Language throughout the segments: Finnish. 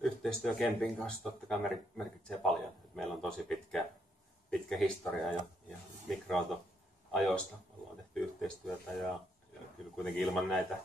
yhteistyö Kempin kanssa totta kai mer- merkitsee paljon. Meillä on tosi pitkä, pitkä historia jo ja mikroautoajoista ollaan tehty yhteistyötä ja, ja kyllä kuitenkin ilman näitä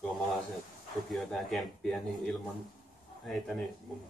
suomalaisia tukijoita ja kemppiä, niin ilman heitä niin mun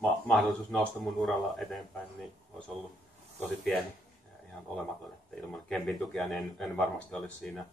ma- mahdollisuus nousta mun uralla eteenpäin niin olisi ollut tosi pieni ja ihan olematon. Että ilman kempin tukea niin en, en varmasti olisi siinä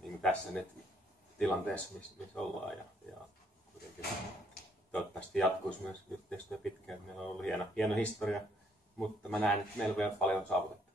niin tässä nyt tilanteessa, missä, missä ollaan. Ja, ja toivottavasti jatkuisi myös yhteistyö pitkään. Meillä on ollut hieno, hieno historia, mutta mä näen, että meillä on vielä paljon saavutettavaa.